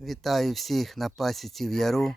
Вітаю всіх на пасіці в яру.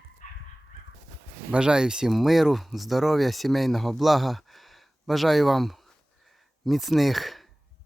Бажаю всім миру, здоров'я, сімейного блага. Бажаю вам міцних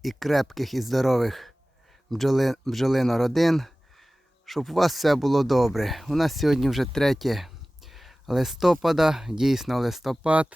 і крепких і здорових бджоли, бджолинородин, щоб у вас все було добре. У нас сьогодні вже 3 листопада, дійсно листопад,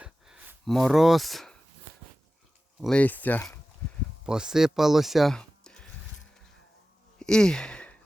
мороз, листя посипалося. І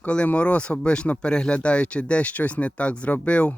коли мороз, обично переглядаючи, де щось не так зробив,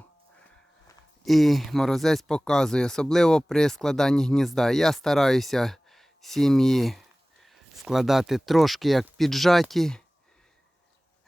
і морозець показує, особливо при складанні гнізда. Я стараюся сім'ї складати трошки як піджаті,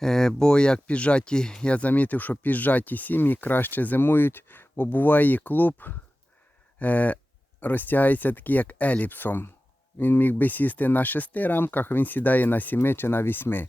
е, бо як піджаті, я замітив, що піджаті сім'ї краще зимують, бо буває клуб е, розтягається такий як еліпсом. Він міг би сісти на шести рамках, він сідає на сіми чи на вісьми.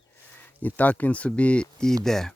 І так він собі і йде.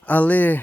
Але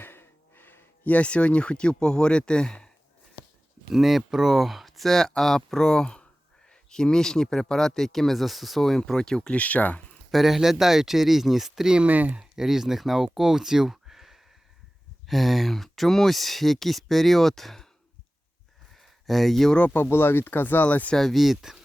я сьогодні хотів поговорити не про це, а про хімічні препарати, які ми застосовуємо проти кліща. Переглядаючи різні стріми різних науковців, е, чомусь якийсь період е, Європа була відказалася від,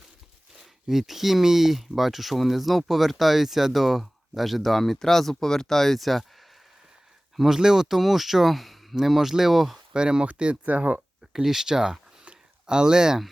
від хімії. Бачу, що вони знов повертаються до, навіть до амітразу повертаються. Можливо, тому що неможливо перемогти цього кліща. Але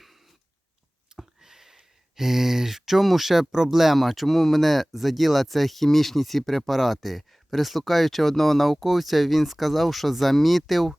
е, в чому ще проблема? Чому мене заділа це хімічні ці препарати? Переслухаючи одного науковця, він сказав, що замітив,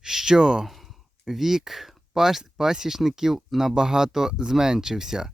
що вік пасічників набагато зменшився.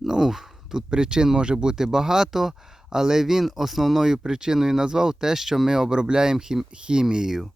Ну, тут причин може бути багато, але він основною причиною назвав те, що ми обробляємо хім- хімією.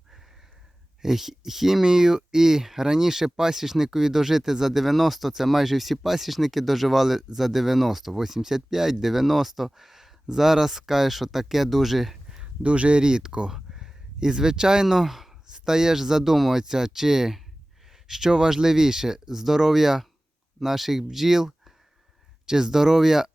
Хі- Хімією і раніше пасічникові дожити за 90, це майже всі пасічники доживали за 90, 85, 90. Зараз каже, що таке дуже, дуже рідко. І, звичайно, стаєш задумуватися, чи що важливіше, здоров'я наших бджіл, чи здоров'я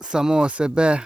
самого себе.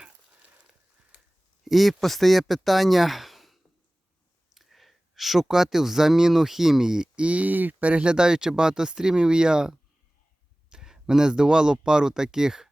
І постає питання шукати в заміну хімії. І переглядаючи багато стрімів, я мене здивувало пару таких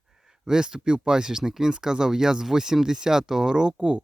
виступів пасічник. Він сказав, я з 80-го року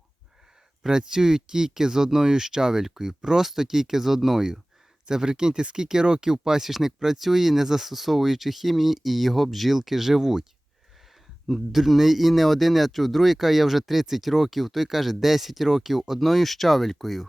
працюю тільки з одною щавелькою, просто тільки з одною. Це прикиньте, скільки років пасічник працює, не застосовуючи хімії, і його бджілки живуть. І не один я чув. Другий каже, я вже 30 років, той каже 10 років одною щавелькою.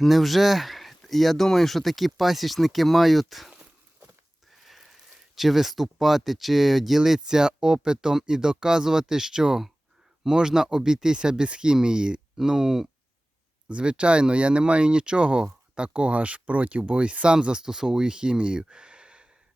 Невже я думаю, що такі пасічники мають чи виступати, чи ділитися опитом і доказувати, що можна обійтися без хімії. Ну, звичайно, я не маю нічого такого аж проти, бо й сам застосовую хімію.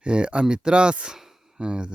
Е, Амітраз, е,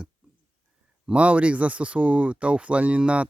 Маврік застосовую тауфлалінат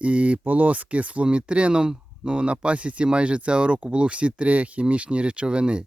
і полоски з флумітрином. Ну, на пасіці майже цього року було всі три хімічні речовини.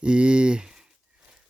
І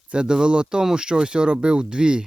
це довело тому, що ось робив дві,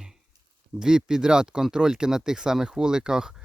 дві підряд контрольки на тих самих вуликах,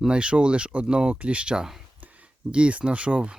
знайшов лише одного кліща. Дійсно, що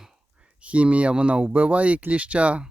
хімія вона вбиває кліща,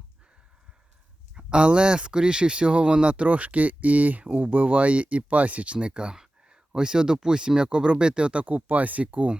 але, скоріше всього, вона трошки і вбиває і пасічника. Ось, допустимо, як обробити отаку пасіку,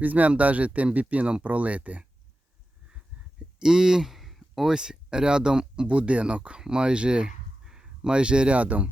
візьмемо навіть тим біпіном пролити. І ось рядом будинок, майже, майже рядом.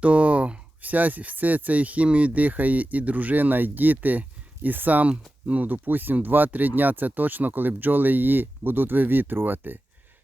То вся, все цією хімією дихає і дружина, і діти, і сам, ну, допустимо, 2-3 дня це точно, коли бджоли її будуть вивітрювати.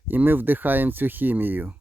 І ми вдихаємо цю хімію.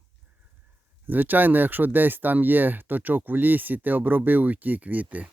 Звичайно, якщо десь там є точок в лісі, ти обробив і ті квіти.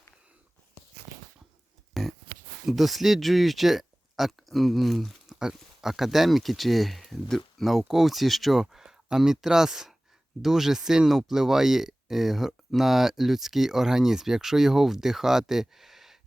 Досліджуючи академіки чи науковці, що амітраз дуже сильно впливає е, на людський організм, якщо його вдихати.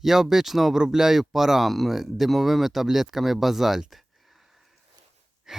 Я обично обробляю парам димовими таблетками базальт.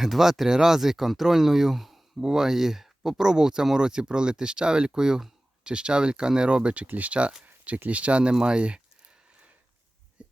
Два-три рази контрольною. Буває, попробував в цьому році пролити щавелькою, чи щавелька не робить, чи кліща, чи кліща немає.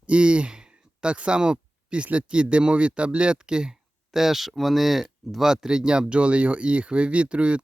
І так само після ті димові таблетки, теж вони 2-3 дня бджоли їх вивітрюють,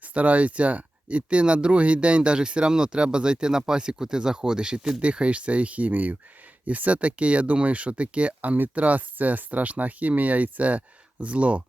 стараються. І ти на другий день, навіть все одно треба зайти на пасіку, ти заходиш і ти дихаєш цією хімією. І все-таки я думаю, що таке амітраз це страшна хімія і це зло.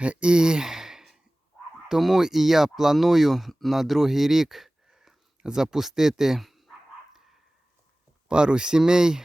Е, І тому і я планую на другий рік запустити пару сімей,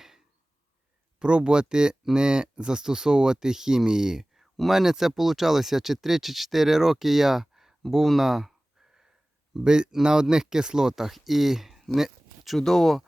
пробувати не застосовувати хімії. У мене це вийшло чи 3 чи 4 роки я був на, на одних кислотах і не, чудово,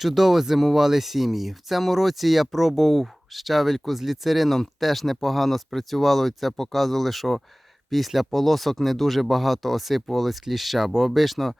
чудово зимували сім'ї. В цьому році я пробував щавельку з ліцерином, теж непогано спрацювало. І це показувало, що після полосок не дуже багато осипувалось кліща, бо обично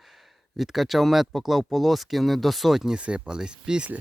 відкачав мед, поклав полоски, вони до сотні сипались. Після...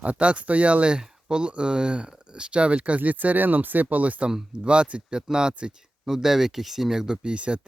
А так стояли пол... е... щавелька з ліцерином, сипалось там 20-15, ну деяких сім'ях до 50.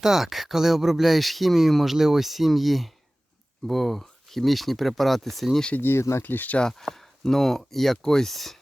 Так, коли обробляєш хімію, можливо, сім'ї, бо хімічні препарати сильніше діють на кліща, ну якось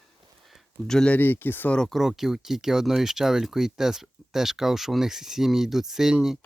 бджолярі, які 40 років тільки одною щавелькою теж, теж кажуть, що в них сім'ї йдуть сильні.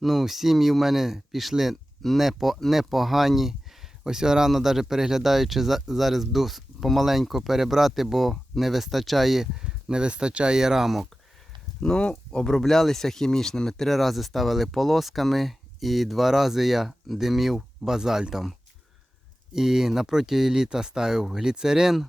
Ну, сім'ї в мене пішли непо, непогані. Ось рано навіть переглядаючи, зараз буду помаленьку перебрати, бо не вистачає, не вистачає рамок. Ну, оброблялися хімічними. Три рази ставили полосками і два рази я димів базальтом. І напроти літа ставив гліцерин,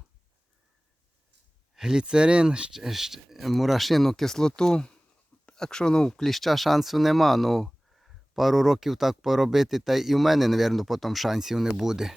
гліцерин, мурашину кислоту. Так що ну, кліща шансу нема. Ну, пару років так поробити, та і в мене, мабуть, потім шансів не буде.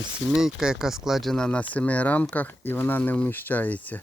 Ось сімейка, яка складена на семи рамках і вона не вміщається.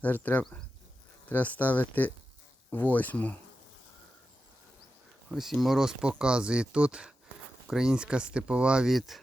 Тепер треба, треба ставити восьму. Ось і мороз показує. Тут українська степова від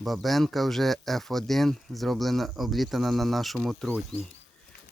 Бабенка вже F1 зроблена, облітана на нашому трутні.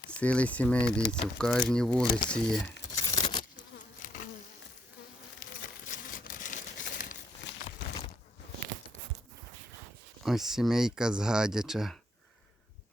Сили сімей, дивіться, в кожній вулиці є. Ось сімейка згадяча.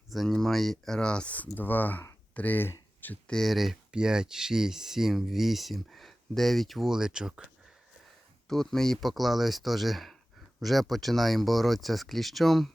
Займає раз, два, три, чотири, п'ять, шість, сім, вісім, дев'ять вуличок. Тут ми її поклали ось теж. Вже починаємо боротися з кліщом.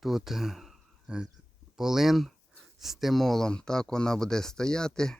Тут е, полин з тимолом. Так вона буде стояти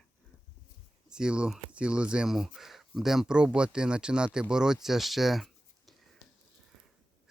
цілу, цілу зиму. Будемо пробувати починати боротися ще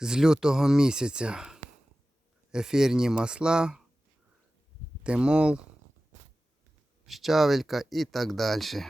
з лютого місяця. Ефірні масла, тимол, щавелька і так далі.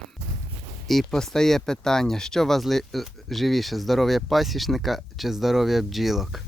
І постає питання, що важливіше, здоров'я пасічника чи здоров'я бджілок.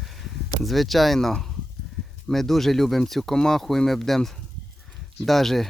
Звичайно, ми дуже любимо цю комаху і ми будемо навіть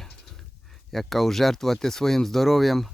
як кажу, жертвувати своїм здоров'ям,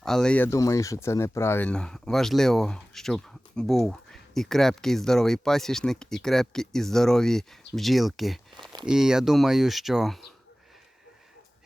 але я думаю, що це неправильно. Важливо, щоб був і крепкий, і здоровий пасічник, і крепкі і здорові бджілки. І я думаю, що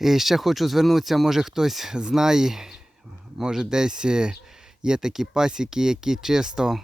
і ще хочу звернутися, може хтось знає, може десь е, є такі пасіки, які чисто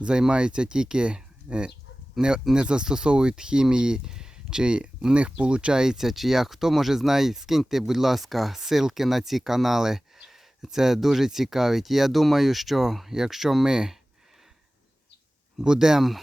займаються тільки, е, не, не застосовують хімії, чи в них виходить, чи як. Хто може знає, скиньте, будь ласка, ссылки на ці канали. Це дуже цікавить. Я думаю, що якщо ми будемо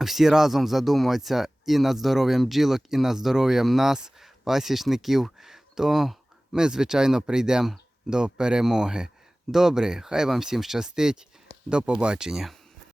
всі разом задумуватися і над здоров'ям бджілок, і над здоров'ям нас, пасічників, то ми, звичайно, прийдемо до перемоги. Добре, хай вам всім щастить. До побачення.